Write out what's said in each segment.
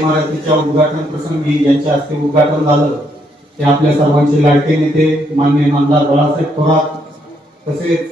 इमारतीच्या उद्घाटन प्रसंगी यांच्या हस्ते उद्घाटन झालं. ते आपल्या सर्वांचे लाडके नेते मान्य आमदार बाळासाहेब थोरात तसेच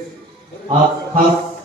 आज खास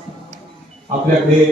आपल्याकडे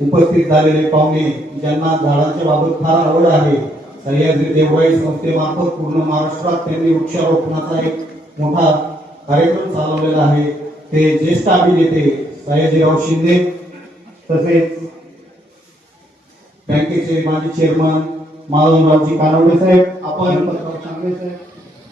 उपस्थित झालेले पाहुणे ज्यांना झाडांच्या बाबत फार आवड आहे. सह्याद्री देवराई संस्थेमार्फत पूर्ण महाराष्ट्रात त्यांनी वृक्षारोपणाचा एक मोठा कार्यक्रम चालवलेला आहे. ते ज्येष्ठ अभिनेते सयाजीराव शिंदे तसेच बँकेचे माजी चेअरमन माधवरावजी कानवडे साहेब आपण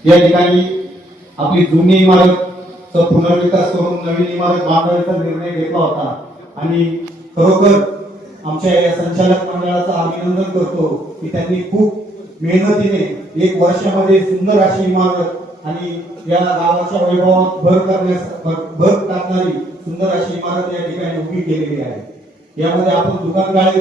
या ठिकाणी आपली जुनी इमारतचा पुनर्विकास करून नवीन इमारत बांधण्याचा निर्णय घेतला होता. आणि खरोखर आमच्या या संचालक मंडळाचं अभिनंदन करतो की त्यांनी खूप मेहनतीने एक वर्षामध्ये सुंदर अशी इमारत आणि या गावाच्या वैभवात भर करण्यास भर- भर टाकणारी सुंदर अशी इमारत या ठिकाणी उभी केलेली आहे. यामध्ये आपण दुकान गाळे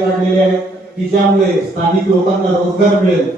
काढलेले आहे. की ज्यामुळे स्थानिक लोकांना रोजगार मिळेल.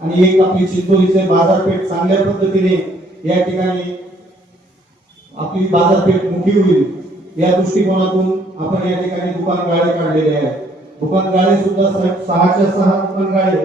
आणि एक आपली चिंचोलीचे बाजारपेठ चांगल्या पद्धतीने या ठिकाणी आपली बाजारपेठ मोठी होईल. या दृष्टिकोनातून आपण या ठिकाणी दुकान गाळे काढलेले आहे. दुकान गाळे सुद्धा सहाच्या सहा दुकान गाळे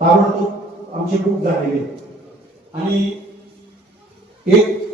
ताबडतोब आमचे बुक झालेले आणि एक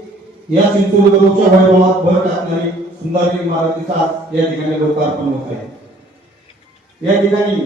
या चिंचोली बरोबरच्या वैभवात भर टाकणारी सुंदर इमारतीचा आज या ठिकाणी लोकार्पण होत आहे या ठिकाणी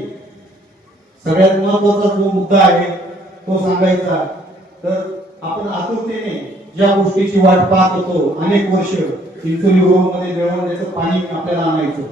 सगळ्यात महत्त्वाचा जो मुद्दा आहे तो सांगायचा तर आपण आतुरतेने ज्या गोष्टीची वाट पाहत होतो अनेक वर्ष चिंचोली मध्ये निळवण्याचं पाणी आपल्याला आणायचं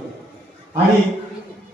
आणि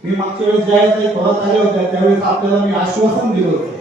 मी मागच्या वेळेस ज्यावेळेस परत आले होते त्यावेळेस आपल्याला मी आश्वासन दिलं होतं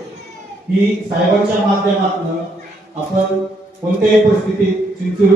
की साहेबांच्या माध्यमातून आपण कोणत्याही परिस्थितीत चिंचोली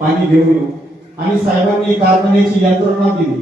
पाणी घेऊन आणि साहेबांनी कारखान्याची यंत्रणा दिली.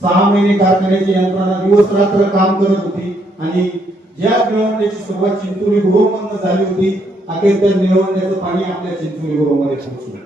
सहा महिने कारखान्याची यंत्रणा दिवस रात्र काम करत होती आणि ज्या निवडण्याची सुरुवात चिंचोली मधनं झाली होती अखेर त्या निवडण्याचं पाणी आपल्या चिंचोली मध्ये पोहोचलं.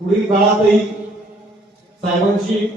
पुढील काळातही साहेबांशी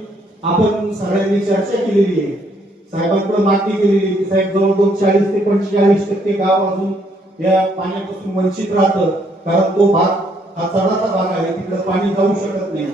आपण सगळ्यांनी चर्चा केलेली आहे. साहेबांकडे मागणी केलेली आहे की साहेब जवळजवळ चाळीस ते पंचेचाळीस टक्के गाव अजून या पाण्यापासून वंचित राहतं कारण तो भाग हा चढाचा भाग आहे तिकडे पाणी जाऊ शकत नाही.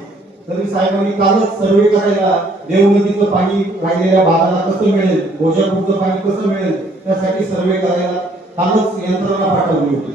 तरी साहेबांनी कालच सर्वे करायला देव नदीचं पाणी राहिलेल्या भागाला कसं मिळेल भोजापूरचं पाणी कसं मिळेल त्यासाठी सर्वे करायला कालच यंत्रणा पाठवली होती.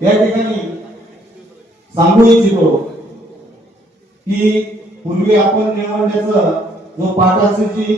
या ठिकाणी सांगू इच्छितो की पूर्वी आपण निवडण्याचं जो पाटाची जी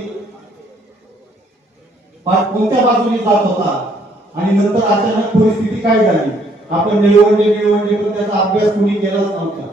पाठ कोणत्या बाजूने जात होता आणि नंतर अचानक परिस्थिती काय झाली? आपण निळवंडे निळवंडे पण त्याचा अभ्यास कुणी केलाच नव्हता.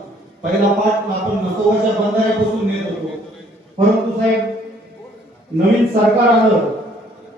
पहिला पाठ आपण नसोबाच्या बंधाऱ्यापासून नेत होतो. परंतु साहेब नवीन सरकार आलं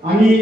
आणि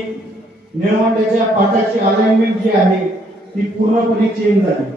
निळवंड्याच्या पाठाची अलाइनमेंट जी आहे ती पूर्णपणे चेंज झाली.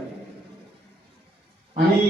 आणि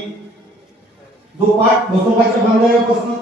जो पाठ नसोबाच्या बंधाऱ्यापासून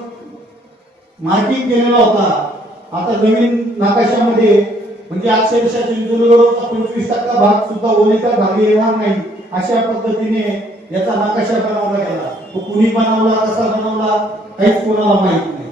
मार्किंग केलेला होता आता नवीन नकाशामध्ये म्हणजे अक्षरशः चिंचोलीवरचा पंचवीस टक्का भाग सुद्धा ओलिता भागी येणार नाही अशा पद्धतीने याचा नकाशा बनवला गेला. तो कुणी बनवला कसा बनवला काहीच कोणाला माहीत नाही.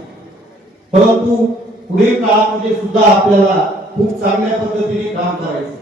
परंतु पुढील काळामध्ये सुद्धा आपल्याला खूप चांगल्या पद्धतीने काम करायचं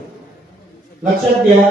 लक्षात घ्या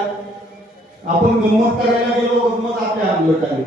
आपण गंमत करायला गेलो गंमत आपल्या अंगलट आली.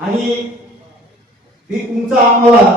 आणि ती तुमचा आम्हाला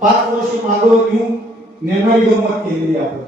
पाच वर्ष मागं घेऊन निर्णय गंमत केलेली आपण.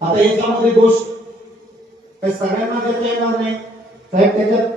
आता याच्यामध्ये गोष्ट काही सगळ्यांना देता येणार नाही. साहेब त्याच्यात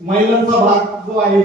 महिलांचा भाग जो आहे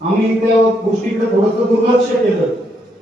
आम्ही त्या गोष्टीकडे थोडस दुर्लक्ष केलं.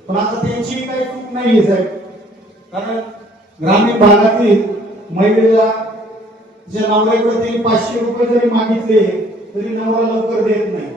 पण आता त्यांची काही चूक नाहीये साहेब. कारण ग्रामीण भागातील महिलेला जे नवऱ्याकडे पाचशे रुपये जरी मागितले तरी नवरा लवकर देत नाही.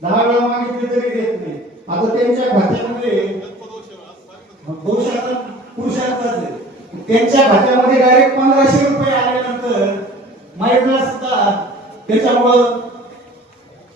दहा वेळा मागितले तरी देत नाही. आता त्यांच्या खात्यामध्ये दोष त्यांच्या खात्यामध्ये डायरेक्ट पंधराशे रुपये आल्यानंतर महिला सुद्धा त्याच्यामुळं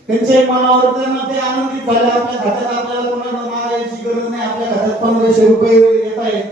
त्यांच्या मनावर त्यांना ते आनंदित झाले. आपल्या खात्यात आपल्याला कोणाला मागायची गरज नाही. आपल्या खात्यात पंधराशे रुपये येत आहेत.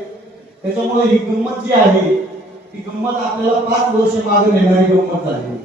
त्याच्यामुळे ही गंमत जी आहे ती गंमत आपल्याला पाच वर्ष मागे नेणारी गंमत झाली.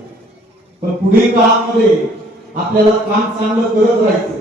पण पुढील काळामध्ये आपल्याला काम चांगलं करत राहायचं.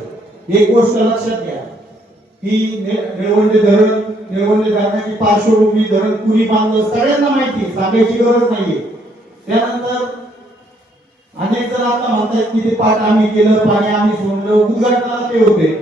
एक गोष्ट लक्षात घ्या. की ने- निळवंडे धरण निळवंडे धरणाची पार्श्वभूमी धरण कुणी बांधलं सगळ्यांना माहिती सांगायची गरज नाहीये. त्यानंतर अनेक जण आता म्हणतात की ते पाठ आम्ही केलं पाणी आम्ही सोडलं उद्घाटनाला ते होते.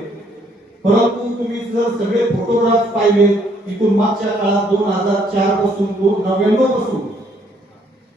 परंतु तुम्ही जर सगळे फोटोग्राफ पाहिले इथून मागच्या काळात दोन हजार चारपासून दोन नव्याण्णवपासून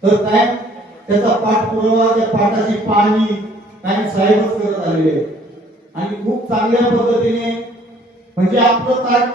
तर काय त्याचा पाठपुरावा त्या पाठाची पाणी काय साहेबच करत आलेले आणि खूप चांगल्या पद्धतीने म्हणजे आपलं ताट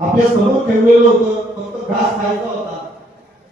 आपल्यासमोर ठेवलेलं होतं फक्त घास खायचा होता.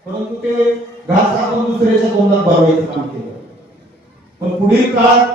परंतु ते घास आपण दुसऱ्याच्या तोंडात भरवायचं काम केलं. पण पुढील काळात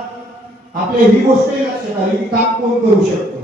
आपल्या ही गोष्टही लक्षात आली की काम कोण करू शकतो?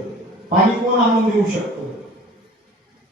पाणी कोण आणून देऊ शकतो?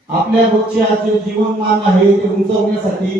आपल्या रोजच्या जे जीवनमान आहे ते उंचवण्यासाठी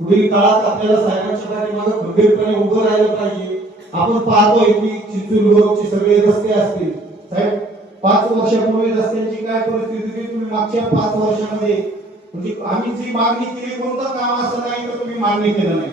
पुढील काळात आपल्याला साहेबांच्या पाठीमागे गंभीरपणे उभं राहिलं पाहिजे. आपण पाहतोय की चिंचुलगोरचे सगळे रस्ते असतील. साहेब पाच वर्षापूर्वी रस्त्यांची काय परिस्थिती होती तुम्ही मागच्या पाच वर्षामध्ये म्हणजे आम्ही जी मागणी केली कोणतं काम असं नाही तर तुम्ही मागणी केलं नाही?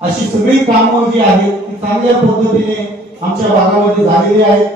अशी सगळी कामं जी आहेत ती चांगल्या पद्धतीने आमच्या भागामध्ये झालेली आहेत.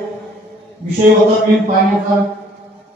विषय होता मेन पाण्याचा.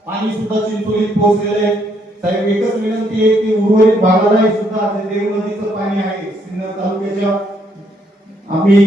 पाणी सुद्धा चिंचोलीत पोहोचलेले आहे. साहेब एकच विनंती आहे की उर्वरित भागाला सुद्धा देव नदीचं पाणी आहे सिन्नर तालुक्याच्या. आम्ही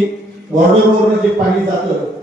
बॉर्डरवरनं जे पाणी जातं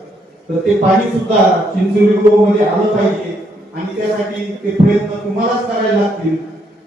तर ते पाणी सुद्धा चिंचोली मध्ये आलं पाहिजे. आणि त्यासाठी ते प्रयत्न तुम्हालाच करायला लागतील.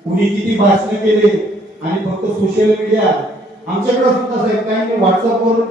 कुणी किती भाषण केले आणि फक्त सोशल मीडिया आमच्याकडे सुद्धा साहेब काही व्हॉट्सअपवर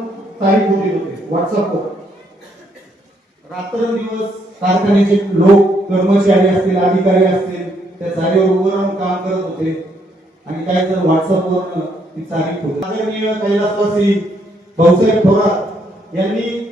काही बोलले होते. व्हॉट्सअपवर रात्रंदिवस कारखान्याचे लोक कर्मचारी असतील अधिकारी असतील त्या जागेवर उभं राहून काम करत होते. आणि काय तर व्हॉट्सअपवर ती तारीख होती. आदरणीय कैलासवासी भाऊसाहेब थोरात यांनी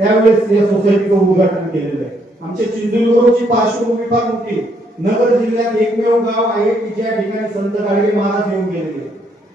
त्यावेळेस या सोसायटीचं उद्घाटन केलेलं आहे. आमच्या चिंचोलीची पार्श्वभूमी फार मोठी नगर जिल्ह्यात एकमेव गाव आहे की ज्या ठिकाणी संत गाडगे महाराज येऊन गेलेले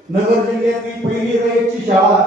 नगर जिल्ह्यातली पहिली रयतची शाळा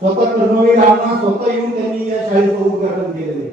स्वतः कर्मवीर अण्णा स्वतः येऊन त्यांनी या शाळेचं उद्घाटन केलेले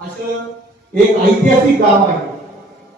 असं एक ऐतिहासिक गाव आहे.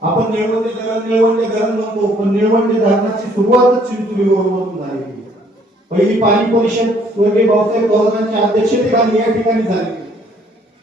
आपण निळवंडे धरण निळवंडे धरण म्हणतो पण निळवंडे धरणाची सुरुवातच चिंचोलीवरून झालेली पहिली पाणी परिषद स्वर्गीय भाऊसाहेब थोरातांच्या अध्यक्षतेखाली या ठिकाणी झालेली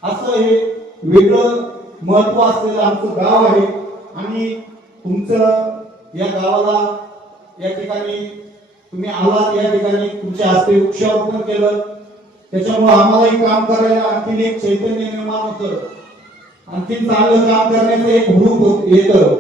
असं हे वेगळं महत्त्व असलेलं आमचं गाव आहे. आणि तुमचं या गावाला या ठिकाणी तुम्ही आलात या ठिकाणी तुमच्या हस्ते वृक्षारोपण केलं. त्याच्यामुळे आम्हालाही काम करायला आणखीन एक चैतन्य निर्माण होतं. आणखीन चांगलं काम करण्याचं एक हुरूप येतं.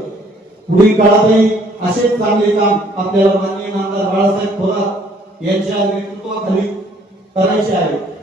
पुढील काळातही असेच चांगले काम आपल्याला माननीय आमदार बाळासाहेब थोरात यांच्या नेतृत्वाखाली करायचे आहे.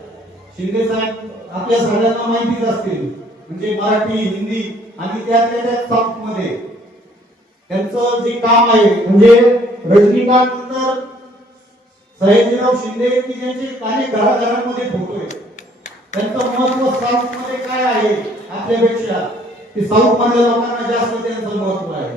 शिंदे साहेब आपल्या सगळ्यांना माहितीच असतील. म्हणजे मराठी हिंदी आणि त्या त्या साऊथमध्ये त्यांचं जे काम आहे म्हणजे रजनीकांत नंतर सयाजीराव शिंदे की ज्यांचे काही घराघरांमध्ये फोटो आहे त्यांचं महत्त्व साऊथमध्ये काय आहे आपल्यापेक्षा? की साऊथ मधल्या लोकांना जास्त त्यांचं महत्त्व आहे.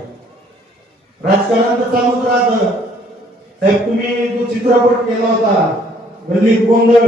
राजकारण तर चालूच राहत. साहेब तुम्ही जो चित्रपट केला होता गल्लीत गोंधळ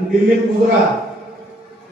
आणि दिल्लीत मुजरा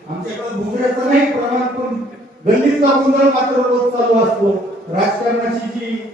आमच्याकडे मुजऱ्याचं नाही प्रमाण पण गल्लीचा गोंधळ मात्र रोज चालू असतो. राजकारणाची जी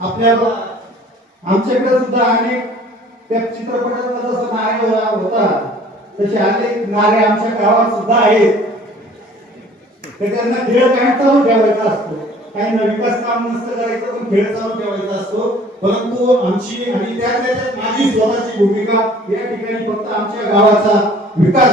आपल्याला आमच्याकडे सुद्धा अनेक त्या चित्रपटाचा जसं नारे होता तसे अनेक नारे आमच्या गावात सुद्धा आहेत. तर त्यांना खेळ काय चालू ठेवायचा असतो? काही ना विकास काम नसतं करायचं पण खेळ चालू ठेवायचा असतो. परंतु आमची आणि त्यात माझी स्वतःची भूमिका या ठिकाणी फक्त आमच्या गावाचा विकास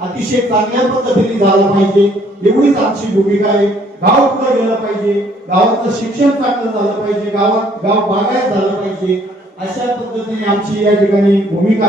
अतिशय चांगल्या पद्धतीने झाला पाहिजे. एवढीच आमची भूमिका आहे. गाव पुढे गेलं पाहिजे. गावातलं शिक्षण चांगलं झालं पाहिजे. गावात गाव बागायत झालं पाहिजे. अशा पद्धतीने आमची या ठिकाणी भूमिका